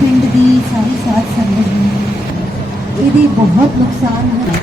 ਸਾਰੀ ਸਾਥ ਸੰਗਤ ਨੂੰ। ਇਹਦੀ ਬਹੁਤ ਨੁਕਸਾਨ ਹੈ।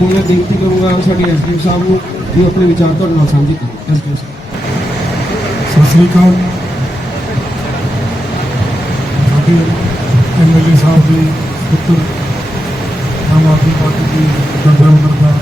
ਹੁਣ ਮੈਂ ਬੇਨਤੀ ਕਰੂੰਗਾ ਸਾਡੇ ਐਸਡੀਓ ਸਾਹਿਬ ਨੂੰ ਕਿ ਉਹ ਆਪਣੇ ਵਿਚਾਰ ਤੁਹਾਡੇ ਨਾਲ ਸਾਂਝੇ ਕਰਨ। ਐਸਡੀਓ ਸਾਹਿਬ। ਸਤਿ ਸ੍ਰੀ ਅਕਾਲ। ਸਾਡੇ ਐਮਐਲਏ ਸਾਹਿਬ ਦੇ ਪੁੱਤਰ ਆਮ ਆਦਮੀ ਪਾਰਟੀ ਦੀ ਦੰਦਰ ਮੰਦਰ ਦਾ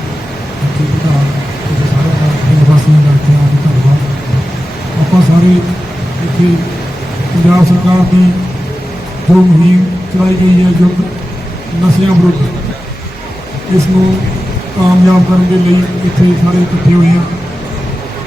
ਅੱਛੀ ਪ੍ਰਧਾਨ ਤੇ ਸਾਰੇ ਪਿੰਡ ਵਾਸੀਆਂ ਦਾ ਦਾ ਧੰਨਵਾਦ। ਆਪਾਂ ਸਾਰੇ ਇੱਥੇ ਪੰਜਾਬ ਸਰਕਾਰ ਦੀ ਜੋ ਮੁਹਿੰਮ ਚਲਾਈ ਗਈ ਹੈ ਯੁੱਧ ਨਸ਼ਿਆਂ ਵਿਰੁੱਧ। ਇਸ ਨੂੰ ਕਾਮਯਾਬ ਕਰਨ ਦੇ ਲਈ ਇੱਥੇ ਸਾਰੇ ਇਕੱਠੇ ਹੋਏ ਆ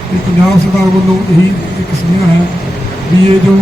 ਕਿ ਪੰਜਾਬ ਸਰਕਾਰ ਵੱਲੋਂ ਇਹੀ ਇੱਕ ਸੁਨੇਹਾ ਹੈ ਵੀ ਇਹ ਜੋ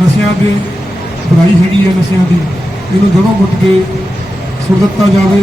ਨਸ਼ਿਆਂ ਦੇ ਬੁਰਾਈ ਹੈਗੀ ਹੈ, ਨਸ਼ਿਆਂ ਦੀ, ਇਹਨੂੰ ਜੜੋਂ ਪੁੱਟ ਕੇ ਸੁੱਟ ਦਿੱਤਾ ਜਾਵੇ।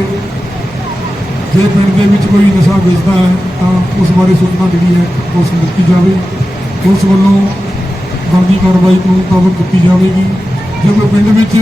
ਜੇ ਪਿੰਡ ਦੇ ਵਿੱਚ ਕੋਈ ਨਸ਼ਾ ਵੇਚਦਾ ਹੈ, ਤਾਂ ਉਸ ਬਾਰੇ ਸੂਚਨਾ ਜਿਹੜੀ ਹੈ ਉਹ ਦਿੱਤੀ ਜਾਵੇ। ਉਸ ਵੱਲੋਂ ਬਣਦੀ ਕਾਰਵਾਈ ਕਾਨੂੰਨ ਮੁਤਾਬਕ ਕੀਤੀ ਜਾਵੇਗੀ। ਜੇ ਕੋਈ ਪਿੰਡ ਵਿੱਚ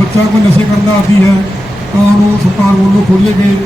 ਬੱਚਾ ਕੋਈ ਨਸ਼ੇ ਕਰਨ ਦਾ ਆਦੀ ਹੈ, ਤਾਂ ਉਹਨੂੰ ਸਰਕਾਰ ਵੱਲੋਂ ਖੋਲ੍ਹੇ ਗਏ।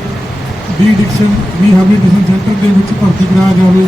ਡੀ ਐਡਿਕਸ਼ਨ ਰੀਹੈਬਿਲਿਟੇਸ਼ਨ ਸੈਂਟਰ ਦੇ ਵਿੱਚ ਭਰਤੀ ਕਰਾਇਆ ਜਾਵੇ।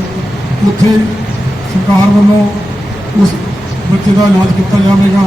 ਉੱਥੇ ਸਰਕਾਰ ਵੱਲੋਂ ਉਸ ਬੱਚੇ ਦਾ ਇਲਾਜ ਕੀਤਾ ਜਾਵੇਗਾ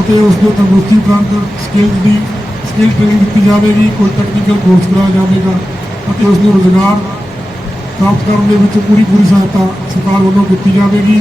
ਅਤੇ ਉਸ ਦੇ ਤੰਦਰੁਸਤੀ ਉਪਰੰਤ ਸਕਿੱਲ ਦੀ ਸਕਿੱਲ ਟ੍ਰੇਨਿੰਗ ਦਿੱਤੀ ਜਾਵੇਗੀ, ਕੋਈ ਟੈਕਨੀਕਲ ਕੋਰਸ ਕਰਾਇਆ ਜਾਵੇਗਾ ਅਤੇ ਉਸ ਨੂੰ ਰੋਜ਼ਗਾਰ ਪ੍ਰਾਪਤ ਕਰਨ ਦੇ ਵਿੱਚ ਪੂਰੀ ਪੂਰੀ ਸਹਾਇਤਾ ਸਰਕਾਰ ਵੱਲੋਂ ਕੀਤੀ ਜਾਵੇਗੀ।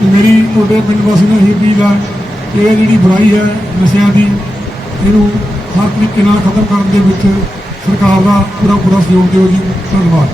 ਤੇ ਮੇਰੀ, ਤੁਹਾਡੇ ਪਿੰਡ ਵਾਸੀ ਨੂੰ ਹੀ ਅਪੀਲ ਹੈ ਕਿ ਇਹ ਜਿਹੜੀ ਬੁਰਾਈ ਹੈ ਨਸ਼ਿਆਂ ਦੀ ਇਹਨੂੰ ਹਰ ਤਰੀਕੇ ਨਾਲ ਖਤਮ ਕਰਨ ਦੇ ਵਿੱਚ ਸਰਕਾਰ ਦਾ ਪੂਰਾ ਪੂਰਾ ਸਹਿਯੋਗ ਦਿਓ ਜੀ। ਧੰਨਵਾਦ।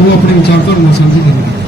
ਉਹ ਆਪਣੇ ਵਿਚਾਰ ਤੁਹਾਡੇ ਨਾਲ ਸਾਂਝੇ ਕਰਨਗੇ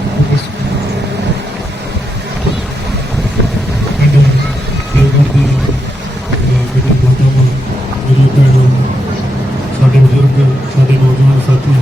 ਸਾਡੇ ਬਜ਼ੁਰਗ ਸਾਡੇ ਨੌਜਵਾਨ ਸਾਥੀ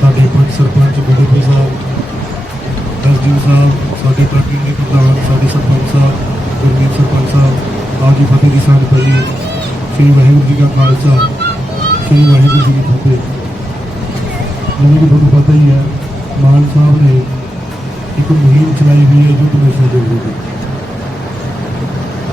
ਸਾਡੇ ਪੰਚ ਸਰਪੰਚ ਬੀਡੀਪੀ ਸਾਹਿਬ ਸਾਹਿਬ, ਸਾਡੇ ਟਰੱਕਿੰਗ ਦੇ ਪ੍ਰਧਾਨ, ਸਾਡੇ ਸਰਪੰਚ ਸਾਹਿਬ, ਗੁਰਮੀਤ ਸਰਪੰਚ ਸਾਹਿਬ ਆਪ ਜੀ ਫਤਿਹ ਜੀ ਸਾਹਿਬ ਪਈ ਸ੍ਰੀ ਵਾਹਿਗੁਰੂ ਜੀ ਕਾ ਖਾਲਸਾ, ਸ੍ਰੀ ਵਾਹਿਗੁਰੂ ਜੀ ਦੀ ਫਤਿਹ। ਜਿਵੇਂ ਕਿ ਤੁਹਾਨੂੰ ਪਤਾ ਹੀ ਹੈ, ਮਾਨ ਸਾਹਿਬ ਨੇ ਇੱਕ ਮੁਹਿੰਮ ਚਲਾਈ ਹੋਈ ਹੈ ਯੁੱਧ ਨਸ਼ਾ ਦੇ ਵਿਰੁੱਧ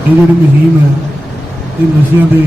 ਇਹ ਜਿਹੜੀ ਮੁਹਿੰਮ ਹੈ, ਇਹ ਨਸ਼ਿਆਂ ਦੇ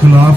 ਖਿਲਾਫ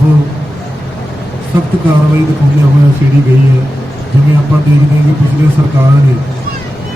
ਸਖਤ ਕਾਰਵਾਈ ਦਿਖਾਉਂਦਿਆਂ ਹੋਇਆ ਛੇੜੀ ਗਈ ਹੈ। ਜਿਵੇਂ ਆਪਾਂ ਦੇਖਦੇ ਹਾਂ ਕਿ ਪਿਛਲੇ ਸਰਕਾਰਾਂ ਨੇ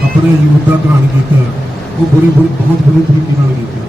ਆਪਣੇ ਯੂਥ ਦਾ ਕੀਤਾ ਉਹ ਬੁਰੇ ਬੁਰੇ, ਬਹੁਤ ਬੁਰੇ ਤਰੀਕੇ ਨਾਲ ਕੀਤਾ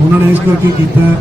ਉਹਨਾਂ ਨੇ ਇਸ ਕਰਕੇ ਕੀਤਾ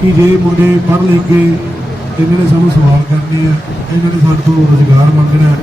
ਕਿ ਜੇ ਮੁੰਡੇ ਪੜ੍ਹ ਲਿਖ ਕੇ ਇਹਨਾਂ ਨੇ ਸਾਨੂੰ ਸਵਾਲ ਕਰਨੇ ਆ, ਇਹਨਾਂ ਨੇ ਸਾਡੇ ਤੋਂ ਰੋਜ਼ਗਾਰ ਮੰਗਣਾ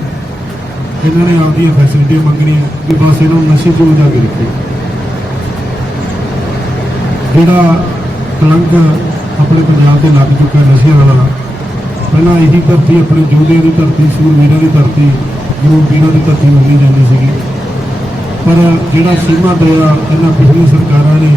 ਇਹਨਾਂ ਨੇ ਆਪਦੀਆਂ ਫੈਸਿਲਿਟੀਆਂ ਮੰਗਣੀਆਂ ਕਿ ਬਸ ਇਹਨਾਂ ਨੂੰ ਨਸ਼ੇ ਤੋਂ ਜਾ ਕੇ ਰੱਖੋ। ਜਿਹੜਾ ਕਲੰਕ ਆਪਣੇ ਪੰਜਾਬ ਤੇ ਲੱਗ ਚੁੱਕਾ ਨਸ਼ਿਆਂ ਵਾਲਾ, ਪਹਿਲਾਂ ਇਹੀ ਧਰਤੀ, ਆਪਣੇ ਯੋਧਿਆਂ ਦੀ ਧਰਤੀ, ਸੂਰਵੀਰਾਂ ਦੀ ਧਰਤੀ ਗੁਰੂ ਪੀਰਾਂ ਦੀ ਧਰਤੀ ਮੰਨੀ ਜਾਂਦੀ ਸੀਗੀ। ਪਰ ਜਿਹੜਾ ਸੀਮਾ ਦਰਿਆ ਇਹਨਾਂ ਪਿਛਲੀ ਸਰਕਾਰਾਂ ਨੇ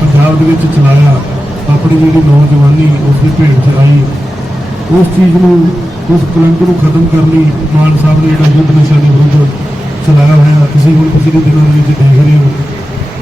ਪੰਜਾਬ ਦੇ ਵਿੱਚ ਚਲਾਇਆ, ਆਪਣੀ ਜਿਹੜੀ ਨੌਜਵਾਨੀ, ਉਸ ਦੀ ਭੇਟ 'ਚ ਆਈ। ਉਸ ਚੀਜ਼ ਨੂੰ, ਉਸ ਕਲੰਕ ਨੂੰ ਖਤਮ ਕਰਨ ਲਈ ਮਾਨ ਸਾਹਿਬ ਨੇ ਜਿਹੜਾ ਯੁੱਧ ਨਸ਼ਾ ਦੇ ਵਿਰੁੱਧ ਚਲਾਇਆ ਹੋਇਆ, ਤੁਸੀਂ ਹੁਣ ਪਿਛਲੇ ਦਿਨਾਂ ਦੇ ਵਿੱਚ ਦੇਖ ਰਹੇ ਹੋ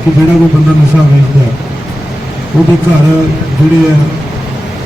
ਕਿ ਜਿਹੜਾ ਕੋਈ ਬੰਦਾ ਨਸ਼ਾ ਵੇਚਦਾ ਉਹਦੇ ਘਰ ਜਿਹੜੇ ਆ,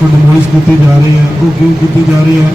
ਉਹ ਡਿਮੋਲਿਸ਼ ਕੀਤੇ ਜਾ ਰਹੇ ਆ, ਉਹ ਕਿਉਂ ਕੀਤੇ ਜਾ ਰਹੇ ਆ?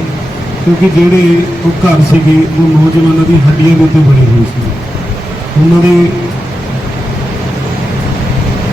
ਕਿਉਂਕਿ ਜਿਹੜੇ ਉਹ ਘਰ ਸੀਗੇ, ਉਹ ਨੌਜਵਾਨਾਂ ਦੀ ਹੱਡੀਆਂ ਦੇ ਉੱਤੇ ਬਣੇ ਹੋਏ ਸੀ। ਉਹਨਾਂ ਦੇ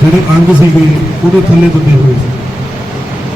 ਜਿਹੜੇ ਅੰਗ ਸੀਗੇ, ਉਹਦੇ ਥੱਲੇ ਬੰਦੇ ਹੋਏ ਸੀ।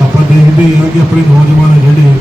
ਆਪਾਂ ਦੇਖਦੇ ਹਾਂ ਕਿ ਆਪਣੇ ਨੌਜਵਾਨ ਆ ਜਿਹੜੇ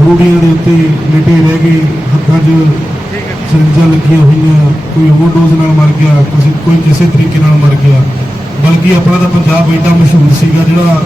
ਰੂੜੀਆਂ ਦੇ ਉੱਤੇ ਲੇਟੇ ਰਹਿ ਗਏ ਹੱਥਾਂ 'ਚ ਸਿੰਜਾਂ ਲੱਗੀਆਂ ਹੋਈਆਂ, ਕੋਈ ਓਵਰਡੋਜ਼ ਨਾਲ ਮਰ ਗਿਆ, ਕਿਸੇ, ਕੋਈ ਕਿਸੇ ਤਰੀਕੇ ਨਾਲ ਮਰ ਗਿਆ। ਬਲਕਿ ਆਪਣਾ ਤਾਂ ਪੰਜਾਬ ਐਡਾ ਮਸ਼ਹੂਰ ਸੀਗਾ, ਜਿਹੜਾ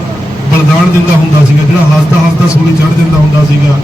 ਬਲਿਦਾਨ ਦਿੰਦਾ ਹੁੰਦਾ ਸੀਗਾ, ਜਿਹੜਾ ਹੱਸਦਾ ਹੱਸਦਾ ਸੂਲੇ ਚੜ ਜਾਂਦਾ ਹੁੰਦਾ ਸੀਗਾ।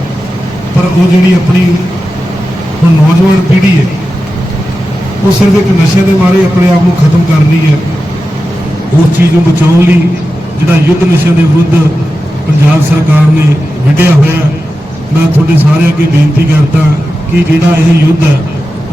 ਪਰ ਉਹ ਜਿਹੜੀ ਆਪਣੀ ਹੁਣ ਨੌਜਵਾਨ ਪੀੜ੍ਹੀ ਹੈ, ਉਹ ਸਿਰਫ ਇੱਕ ਨਸ਼ੇ ਦੇ ਮਾਰੇ ਆਪਣੇ ਆਪ ਨੂੰ ਖਤਮ ਕਰ ਰਹੀ ਹੈ। ਉਸ ਚੀਜ਼ ਨੂੰ ਬਚਾਉਣ ਲਈ ਜਿਹੜਾ ਯੁੱਧ ਨਸ਼ਿਆਂ ਦੇ ਵਿਰੁੱਧ ਪੰਜਾਬ ਸਰਕਾਰ ਨੇ ਵਿੱਢਿਆ ਹੋਇਆ ਮੈਂ ਤੁਹਾਡੇ ਸਾਰਿਆਂ ਅੱਗੇ ਬੇਨਤੀ ਕਰਦਾ ਕਿ ਜਿਹੜਾ ਇਹ ਯੁੱਧ ਹੈ,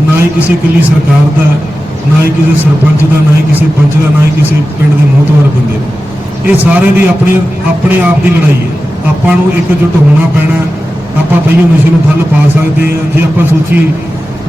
ਨਾ ਹੀ ਕਿਸੇ ਇਕੱਲੀ ਸਰਕਾਰ ਦਾ, ਨਾ ਹੀ ਕਿਸੇ ਸਰਪੰਚ ਦਾ, ਨਾ ਹੀ ਕਿਸੇ ਪੰਚ ਦਾ, ਨਾ ਹੀ ਕਿਸੇ ਪਿੰਡ ਦੇ ਮੋਹਤਵਾਰ ਬੰਦੇ ਦਾ। ਇਹ ਸਾਰੇ ਦੀ ਆਪਣੇ ਆਪਣੇ ਆਪ ਦੀ ਲੜਾਈ ਹੈ। ਆਪਾਂ ਨੂੰ ਇਕਜੁੱਟ ਹੋਣਾ ਪੈਣਾ ਆਪਾਂ ਪਈਓ ਨਸ਼ੇ ਨੂੰ ਠੱਲ ਪਾ ਸਕਦੇ ਹਾਂ। ਜੇ ਆਪਾਂ ਸੋਚੀਏ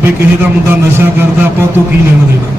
ਵੀ ਕਿਸੇ ਦਾ ਮੁੰਡਾ ਨਸ਼ਾ ਕਰਦਾ, ਆਪਾਂ ਉਹ ਤੋਂ ਕੀ ਲੈਣਾ ਦੇਣਾ?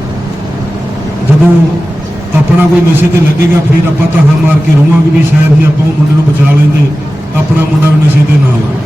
ਜਦੋਂ ਆਪਣਾ ਕੋਈ ਨਸ਼ੇ ਤੇ ਲੱਗੇਗਾ, ਫਿਰ ਆਪਾਂ ਤਾਂ ਹਾਂ ਮਾਰ ਕੇ ਰੋਵਾਂਗੇ ਵੀ ਸ਼ਾਇਦ ਜੇ ਆਪਾਂ ਉਹ ਮੁੰਡੇ ਨੂੰ ਬਚਾ ਲੈਂਦੇ, ਆਪਣਾ ਮੁੰਡਾ ਵੀ ਨਸ਼ੇ ਤੇ ਨਾ ਹੋਵੇ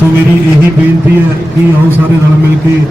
ਸੋ ਮੇਰੀ ਇਹੀ ਬੇਨਤੀ ਹੈ ਕਿ ਆਓ ਸਾਰੇ ਰਲ ਮਿਲ ਕੇ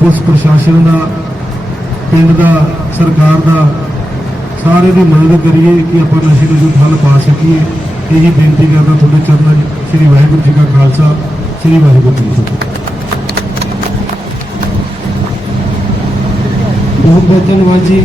ਪੁਲਿਸ ਪ੍ਰਸ਼ਾਸਨ ਦਾ, ਪਿੰਡ ਦਾ, ਸਰਕਾਰ ਦਾ ਸਾਰੇ ਦੀ ਮਦਦ ਕਰੀਏ ਕਿ ਆਪਾਂ ਨਸ਼ੇ ਨੂੰ ਜੋ ਠੱਲ ਪਾ ਸਕੀਏ। ਇਹੀ ਬੇਨਤੀ ਕਰਦਾ ਤੁਹਾਡੇ ਚਰਨਾਂ 'ਚ। ਸ੍ਰੀ ਵਾਹਿਗੁਰੂ ਜੀ ਕਾ ਖਾਲਸਾ ਸ੍ਰੀ ਵਾਹਿਗੁਰੂ ਜੀ ਕੀ ਫਤਿਹ। ਬਹੁਤ ਬਹੁਤ ਧੰਨਵਾਦ ਜੀ।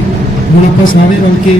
ਹੁਣ ਆਪਾਂ ਸਾਰੇ ਰਲ ਕੇ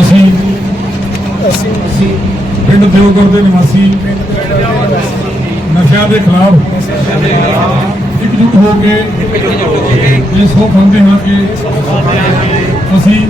ਅਸੀਂ ਅਸੀਂ ਪਿੰਡ ਦਿਓਗੜ ਦੇ ਨਿਵਾਸੀ ਨਸ਼ਿਆਂ ਦੇ ਖਿਲਾਫ ਇਕਜੁੱਟ ਹੋ ਕੇ ਇਹ ਸੋ ਮੰਨਦੇ ਹਾਂ ਕਿ ਅਸੀਂ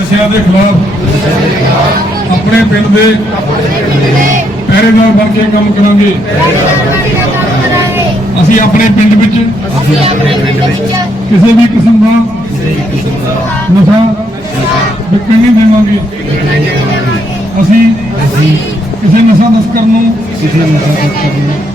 ਨਸ਼ਿਆਂ ਦੇ ਖਿਲਾਫ ਆਪਣੇ ਪਿੰਡ ਦੇ ਪਹਿਰੇਦਾਰ ਬਣ ਕੇ ਕੰਮ ਕਰਾਂਗੇ। ਅਸੀਂ ਆਪਣੇ ਪਿੰਡ ਵਿੱਚ ਕਿਸੇ ਵੀ ਕਿਸਮ ਦਾ ਨਸ਼ਾ ਵਿਕਣ ਨਹੀਂ ਦੇਵਾਂਗੇ। ਅਸੀਂ ਕਿਸੇ ਨਸ਼ਾ ਤਸਕਰ ਨੂੰ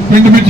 ਪਿੰਡ ਵਿੱਚ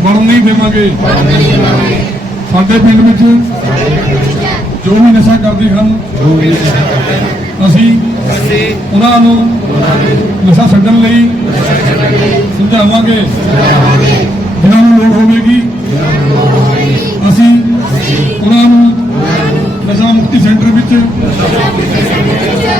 ਵੜਨ ਨਹੀਂ ਦੇਵਾਂਗੇ। ਸਾਡੇ ਪਿੰਡ ਵਿੱਚ ਜੋ ਵੀ ਨਸ਼ਾ ਕਰਦੇ ਹਨ ਅਸੀਂ ਉਹਨਾਂ ਨੂੰ ਨਸ਼ਾ ਛੱਡਣ ਲਈ ਸਮਝਾਵਾਂਗੇ। ਜਿਨ੍ਹਾਂ ਨੂੰ ਲੋੜ ਹੋਵੇਗੀ ਅਸੀਂ ਉਹਨਾਂ ਨੂੰ ਨਸ਼ਾ ਮੁਕਤੀ ਸੈਂਟਰ ਵਿੱਚ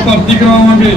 ਭਰਤੀ ਕਰਾਵਾਂਗੇ।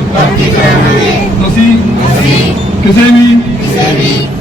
ਅਸੀਂ ਕਿਸੇ ਵੀ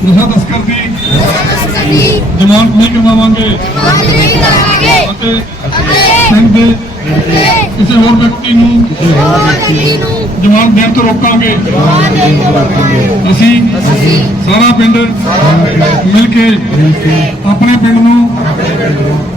ਨਸ਼ਾ ਤਸਕਰ ਦੀ ਜ਼ਮਾਨਤ ਨਹੀਂ ਕਰਵਾਵਾਂਗੇ। ਅਤੇ ਪਿੰਡ ਦੇ ਕਿਸੇ ਹੋਰ ਵਿਅਕਤੀ ਨੂੰ ਜ਼ਮਾਨਤ ਦੇਣ ਤੋਂ ਰੋਕਾਂਗੇ। ਅਸੀਂ ਸਾਰਾ ਪਿੰਡ ਮਿਲ ਕੇ ਆਪਣੇ ਪਿੰਡ ਨੂੰ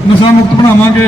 ਨਸ਼ਾ ਮੁਕਤ ਬਣਾਵਾਂਗੇ।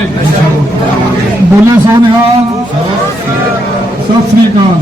ਬੋਲੇ ਸੋ ਨਿਹਾਲ। ਸਤਿ ਸ੍ਰੀ ਅਕਾਲ।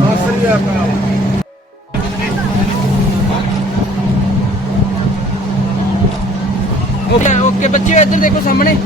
ਓਕੇ ਓਕੇ ਬੱਚੇ ਇੱਧਰ ਦੇਖੋ ਸਾਹਮਣੇ।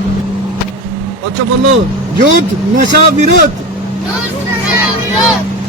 ਅੱਛਾ ਬੋਲੋ ਯੂਥ ਨਸ਼ਾ ਵਿਰੋਧ।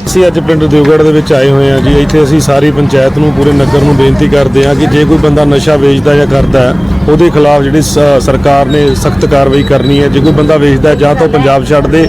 ਅਸੀਂ ਅੱਜ ਪਿੰਡ ਦਿਉਗੜ ਦੇ ਵਿੱਚ ਆਏ ਹੋਏ ਹਾਂ ਜੀ। ਇੱਥੇ ਅਸੀਂ ਸਾਰੀ ਪੰਚਾਇਤ ਨੂੰ, ਪੂਰੇ ਨਗਰ ਨੂੰ ਬੇਨਤੀ ਕਰਦੇ ਹਾਂ ਕਿ ਜੇ ਕੋਈ ਬੰਦਾ ਨਸ਼ਾ ਵੇਚਦਾ ਜਾਂ ਕਰਦਾ ਉਹਦੇ ਖਿਲਾਫ ਜਿਹੜੀ ਸਰਕਾਰ ਨੇ ਸਖਤ ਕਾਰਵਾਈ ਕਰਨੀ ਹੈ। ਜੇ ਕੋਈ ਬੰਦਾ ਵੇਚਦਾ ਜਾਂ ਤਾਂ ਉਹ ਪੰਜਾਬ ਛੱਡ ਦੇ,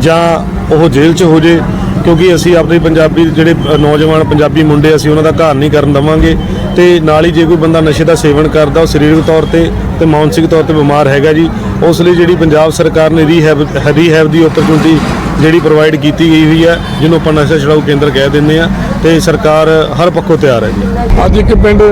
ਜਾਂ ਉਹ ਜੇਲ੍ਹ 'ਚ ਹੋ ਜੇ ਕਿਉਂਕਿ ਅਸੀਂ ਆਪਣੇ ਪੰਜਾਬੀ ਜਿਹੜੇ ਨੌਜਵਾਨ ਪੰਜਾਬੀ ਮੁੰਡੇ ਅਸੀਂ ਉਹਨਾਂ ਦਾ ਘਰ ਨਹੀਂ ਕਰਨ ਦਵਾਂਗੇ ਤੇ ਨਾਲ ਹੀ ਜੇ ਕੋਈ ਬੰਦਾ ਨਸ਼ੇ ਦਾ ਸੇਵਨ ਕਰਦਾ, ਉਹ ਸਰੀਰਕ ਤੌਰ ਤੇ ਤੇ ਮਾਨਸਿਕ ਤੌਰ ਤੇ ਬਿਮਾਰ ਹੈਗਾ ਜੀ, ਉਸ ਲਈ ਜਿਹੜੀ ਪੰਜਾਬ ਸਰਕਾਰ ਨੇ ਰੀਹੈਬ ਰੀਹੈਬ ਦੀ ਓਪਰਚੁਨਿਟੀ ਜਿਹੜੀ ਪ੍ਰੋਵਾਈਡ ਕੀਤੀ ਗਈ ਹੋਈ ਹੈ, ਜਿਹਨੂੰ ਆਪਾਂ ਨਸ਼ਾ ਛਡਾਊ ਕੇਂਦਰ ਕਹਿ ਦਿੰਦੇ ਆ ਤੇ ਸਰਕਾਰ ਹਰ ਪੱਖੋਂ ਤਿਆਰ ਹੈ ਜੀ। ਅੱਜ ਇੱਕ ਪਿੰਡ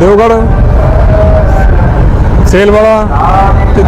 ਦਿਓਗੜ, ਸੇਲਵਾਲਾ ਤੇ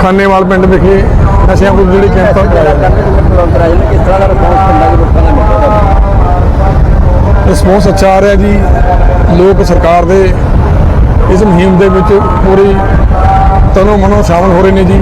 ਖਾਨੇਵਾਲ ਪਿੰਡ ਵਿਖੇ ਨਸ਼ਿਆਂ ਵਿਰੁੱਧ ਜਿਹੜੀ ਕੈਂਪ ਕਰਾਇਆ ਰਿਸਪੌਂਸ ਅੱਛਾ ਆ ਰਿਹਾ ਜੀ। ਲੋਕ ਸਰਕਾਰ ਦੇ ਇਸ ਮੁਹਿੰਮ ਦੇ ਵਿੱਚ ਪੂਰੀ ਤਨੋਂ ਮਨੋਂ ਸ਼ਾਮਲ ਹੋ ਰਹੇ ਨੇ ਜੀ।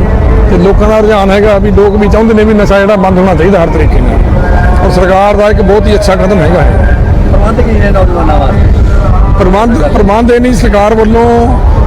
ਤੇ ਲੋਕਾਂ ਦਾ ਰੁਝਾਨ ਹੈਗਾ ਵੀ ਲੋਕ ਵੀ ਚਾਹੁੰਦੇ ਨੇ ਵੀ ਨਸ਼ਾ ਜਿਹੜਾ ਬੰਦ ਹੋਣਾ ਚਾਹੀਦਾ ਹਰ ਤਰੀਕੇ ਨਾਲ। ਔਰ ਸਰਕਾਰ ਦਾ ਇੱਕ ਬਹੁਤ ਹੀ ਅੱਛਾ ਕਦਮ ਹੈਗਾ ਹੈ। ਪ੍ਰਬੰਧ ਪ੍ਰਬੰਧ ਇਹ ਨਹੀਂ ਸਰਕਾਰ ਵੱਲੋਂ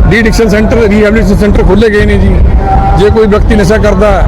de addiction centre rehabilitation centre ਖੋਲ੍ਹੇ ਗਏ ਨੇ ਜੀ। ਜੇ ਕੋਈ ਵਿਅਕਤੀ ਨਸ਼ਾ ਕਰਦਾ ਹੈ,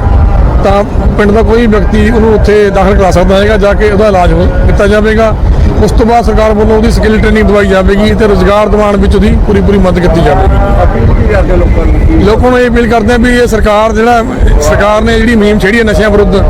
ਤਾਂ ਪਿੰਡ ਦਾ ਕੋਈ ਵਿਅਕਤੀ ਉਹਨੂੰ ਉੱਥੇ ਦਾਖਲ ਕਰਾ ਸਕਦਾ ਹੈਗਾ ਜਾ ਕੇ ਉਹਦਾ ਇਲਾਜ ਹੋ- ਕੀਤਾ ਜਾਵੇਗਾ। ਉਸ ਤੋਂ ਬਾਅਦ ਸਰਕਾਰ ਵੱਲੋਂ ਉਹਦੀ ਸਕਿੱਲ ਟ੍ਰੇਨਿੰਗ ਦਵਾਈ ਜਾਵੇਗੀ ਤੇ ਰੋਜ਼ਗਾਰ ਦਿਵਾਉਣ ਵਿੱਚ ਉਹਦੀ ਪੂਰੀ ਪੂਰੀ ਮਦਦ ਕੀਤੀ ਜਾਵੇਗੀ। ਲੋਕਾਂ ਨੂੰ ਇਹ ਅਪੀਲ ਕਰਦੇ ਆ ਵੀ ਇਹ ਸਰਕਾਰ ਜਿਹੜਾ ਸਰਕਾਰ ਨੇ ਜਿਹੜੀ ਮੁਹਿੰਮ ਛੇੜੀ ਹੈ ਨਸ਼ਿਆਂ ਵਿਰੁੱਧ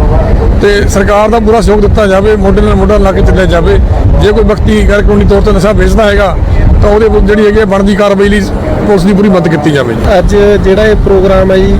ਤੇ ਸਰਕਾਰ ਦਾ ਪੂਰਾ ਸਹਿਯੋਗ ਦਿੱਤਾ ਜਾਵੇ ਮੋਢੇ ਨਾਲ ਮੋਢਾ ਲਾ ਕੇ ਚੱਲਿਆ ਜਾਵੇ। ਜੇ ਕੋਈ ਵਿਅਕਤੀ ਗੈਰ ਕਾਨੂੰਨੀ ਤੌਰ ਤੇ ਨਸ਼ਾ ਵੇਚਦਾ ਹੈਗਾ ਤਾਂ ਉਹਦੇ ਵਿਰੁੱਧ ਜਿਹੜੀ ਹੈਗੀ ਹੈ ਬਣਦੀ ਕਾਰਵਾਈ ਲਈ ਪੁਲਿਸ ਦੀ ਪੂਰੀ ਮਦਦ ਕੀਤੀ ਜਾਵੇ ਅੱਜ ਜਿਹੜਾ ਇਹ ਪ੍ਰੋਗਰਾਮ ਹੈ ਜੀ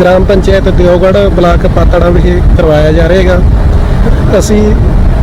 ਗ੍ਰਾਮ ਪੰਚਾਇਤ ਦਿਓਗੜ ਬਲਾਕ ਪਾਤੜਾ ਵਿਖੇ ਕਰਵਾਇਆ ਜਾ ਰਿਹਾ ਹੈਗਾ ਅਸੀਂ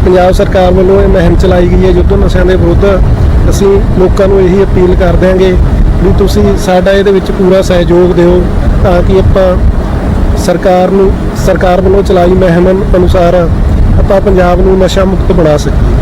ਪੰਜਾਬ ਸਰਕਾਰ ਵੱਲੋਂ ਇਹ ਮੁਹਿੰਮ ਚਲਾਈ ਗਈ ਹੈ ਯੁੱਧ ਨਸ਼ਿਆਂ ਦੇ ਵਿਰੁੱਧ। ਅਸੀਂ ਲੋਕਾਂ ਨੂੰ ਇਹੀ ਅਪੀਲ ਕਰ ਦਿਆਂਗੇ ਵੀ ਤੁਸੀਂ ਸਾਡਾ ਇਹਦੇ ਵਿੱਚ ਪੂਰਾ ਸਹਿਯੋਗ ਦਿਓ ਤਾਂ ਕਿ ਆਪਾਂ ਸਰਕਾਰ ਨੂੰ ਸਰਕਾਰ ਵੱਲੋਂ ਚਲਾਈ ਮੁਹਿੰਮ ਅਨੁਸਾਰ ਆਪਾਂ ਪੰਜਾਬ ਨੂੰ ਨਸ਼ਾ ਮੁਕਤ ਬਣਾ ਸਕੀਏ।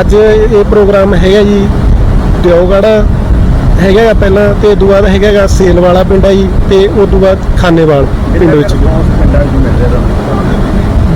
ਅੱਜ ਇਹ ਪ੍ਰੋਗਰਾਮ ਹੈਗਾ ਜੀ ਦਿਓਗੜ ਹੈਗਾ ਪਹਿਲਾਂ ਤੇ ਉਦੋਂ ਬਾਅਦ ਹੈਗਾ ਸੇਲ ਵਾਲਾ ਪਿੰਡ ਆ ਜੀ ਤੇ ਉਦੋਂ ਬਾਅਦ ਖਾਨੇਵਾਲ ਪਿੰਡ ਵਿੱਚ।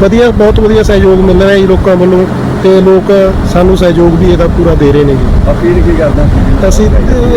ਵਧੀਆ ਬਹੁਤ ਵਧੀਆ ਸਹਿਯੋਗ ਮਿਲ ਰਿਹਾ ਜੀ ਲੋਕਾਂ ਵੱਲੋਂ ਤੇ ਲੋਕ ਸਾਨੂੰ ਸਹਿਯੋਗ ਵੀ ਇਹਦਾ ਪੂਰਾ ਦੇ ਰਹੇ ਨੇ ਜੀ। ਅਪੀਲ ਕੀ ਕਰਦਾ ਅਸੀਂ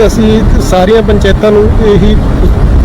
ਅਸੀਂ ਸਾਰੀਆਂ ਪੰਚਾਇਤਾਂ ਨੂੰ ਇਹੀ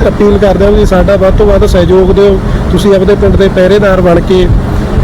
ਅਪੀਲ ਕਰਦੇ ਹਾਂ ਵੀ ਸਾਡਾ ਵੱਧ ਤੋਂ ਵੱਧ ਸਹਿਯੋਗ ਦਿਓ ਤੁਸੀਂ ਆਪਣੇ ਪਿੰਡ ਦੇ ਪਹਿਰੇਦਾਰ ਬਣ ਕੇ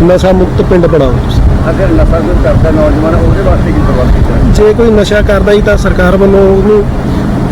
ਨਸ਼ਾ ਮੁਕਤ ਪਿੰਡ ਬਣਾਓ ਤੁਸੀਂ। ਅਗਰ ਨਸ਼ਾ ਕਰਦਾ ਨੌਜਵਾਨ ਉਹਦੇ ਵਾਸਤੇ ਕੀ ਪ੍ਰਬੰਧ ਕੀਤਾ? ਜੇ ਕੋਈ ਨਸ਼ਾ ਕਰਦਾ ਹੀ ਤਾਂ ਸਰਕਾਰ ਵੱਲੋਂ ਉਹਨੂੰ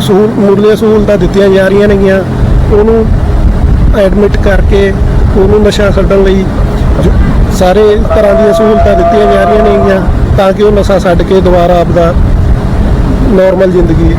ਸਹੂਲ ਮੁੱਢਲੀਆਂ ਸਹੂਲਤਾਂ ਦਿੱਤੀਆਂ ਜਾ ਰਹੀਆਂ ਨੇਗੀਆਂ, ਉਹਨੂੰ ਐਡਮਿਟ ਕਰਕੇ ਉਹਨੂੰ ਨਸ਼ਾ ਛੱਡਣ ਲਈ ਸਾਰੇ ਤਰ੍ਹਾਂ ਦੀਆਂ ਸਹੂਲਤਾਂ ਦਿੱਤੀਆਂ ਜਾ ਰਹੀਆਂ ਨੇਗੀਆਂ ਤਾਂ ਕਿ ਉਹ ਨਸ਼ਾ ਛੱਡ ਕੇ ਦੁਬਾਰਾ ਆਪਦਾ ਨਾਰਮਲ ਜ਼ਿੰਦਗੀ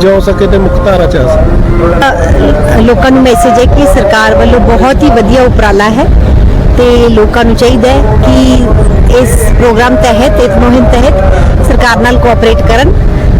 ਜਿਉ ਸਕੇ ਤੇ ਮੁਕਤ ਧਾਰਾ ਚ ਆ ਸਕੇ ਲੋਕਾਂ ਨੂੰ ਮੈਸੇਜ ਹੈ ਕਿ ਸਰਕਾਰ ਵੱਲੋਂ ਬਹੁਤ ਹੀ ਵਧੀਆ ਉਪਰਾਲਾ ਹੈ ਤੇ ਲੋਕਾਂ ਨੂੰ ਚਾਹੀਦਾ ਹੈ ਕਿ ਇਸ ਪ੍ਰੋਗਰਾਮ ਤਹਿਤ, ਇਸ ਮੁਹਿੰਮ ਤਹਿਤ ਸਰਕਾਰ ਨਾਲ ਕੋਆਪਰੇਟ ਕਰਨ।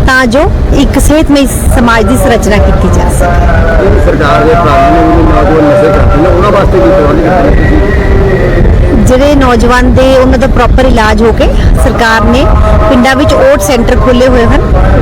ਤਾਂ ਜੋ ਇੱਕ ਸਿਹਤਮਈ ਸਮਾਜ ਦੀ ਸੰਰਚਨਾ ਕੀਤੀ ਜਾ ਸਕੇ। ਸਰਕਾਰ ਦੇ ਪ੍ਰਾਣ ਨੇ ਨੌਜਵਾਨ ਨਸ਼ੇ ਕਰਦੇ ਨੇ ਉਹਨਾਂ ਵਾਸਤੇ ਕੀ ਪ੍ਰਬੰਧ ਤੁਸੀਂ ਜਿਹੜੇ ਨੌਜਵਾਨ ਦੇ ਉਹਨਾਂ ਦਾ ਪ੍ਰੋਪਰ ਇਲਾਜ ਹੋ ਕੇ ਸਰਕਾਰ ਨੇ ਪਿੰਡਾਂ ਵਿੱਚ ਓਟ ਸੈਂਟਰ ਖੋਲੇ ਹੋਏ ਹਨ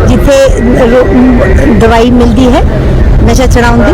ਜਿੱਥੇ ਦਵਾਈ ਮਿਲਦੀ ਹੈ ਨਸ਼ਾ ਛਡਾਉਣ ਦੀ।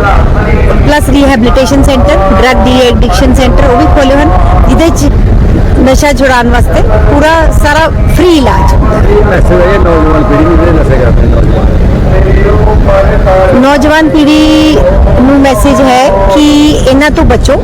Plus rehabilitation centre drug de addiction centre ਉਹ ਵੀ ਖੋਲੇ ਹਨ ਜਿਹਦੇ 'ਚ ਨਸ਼ਾ ਛੁਡਾਉਣ ਵਾਸਤੇ ਪੂਰਾ ਸਾਰਾ ਫ੍ਰੀ ਇਲਾਜ। ਹੁੰਦਾ ਹੈ। ਨੌਜਵਾਨ ਪੀੜ੍ਹੀ ਨੂੰ ਜਿਹੜੇ ਨਸ਼ੇ ਕਰਦੇ ਨੌਜਵਾਨ ਨੌਜਵਾਨ ਪੀੜ੍ਹੀ ਨੂੰ ਮੈਸੇਜ ਹੈ ਕਿ ਇਹਨਾਂ ਤੋਂ ਬਚੋ।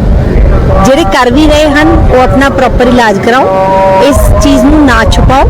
ਜਿਹੜੇ ਕਰ ਵੀ ਰਹੇ ਹਨ ਉਹ ਆਪਣਾ ਪ੍ਰੋਪਰ ਇਲਾਜ ਕਰਾਓ। ਇਸ ਚੀਜ਼ ਨੂੰ ਨਾ ਛੁਪਾਓ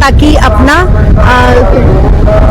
ਤਾਂ ਕਿ ਆਪਣਾ ਅਹ,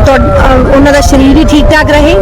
ਤੁਹਾ- ਅਹ, ਉਹਨਾਂ ਦਾ ਸਰੀਰ ਵੀ ਠੀਕ ਠਾਕ ਰਹੇ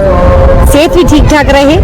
ਸਿਹਤ ਵੀ ਠੀਕ ਠਾਕ ਰਹੇ।